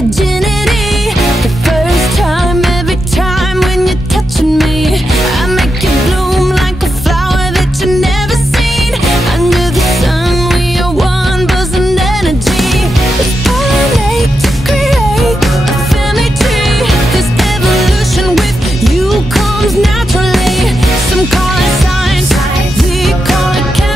Just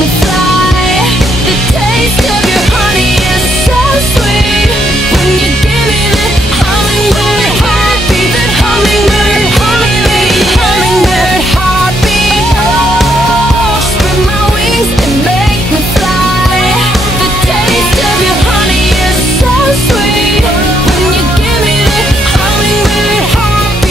me fly.